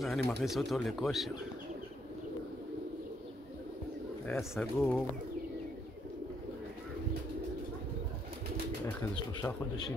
ואני מכניס אותו לכושר. היה סגור בערך איזה שלושה חודשים.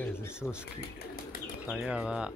Эти соски. Хаяла.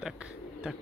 Так, так.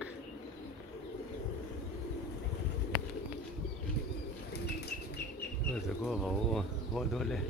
Это голова, водоле.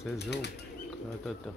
Сезон. Кто-то там.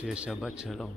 שיהיה שבת שלום.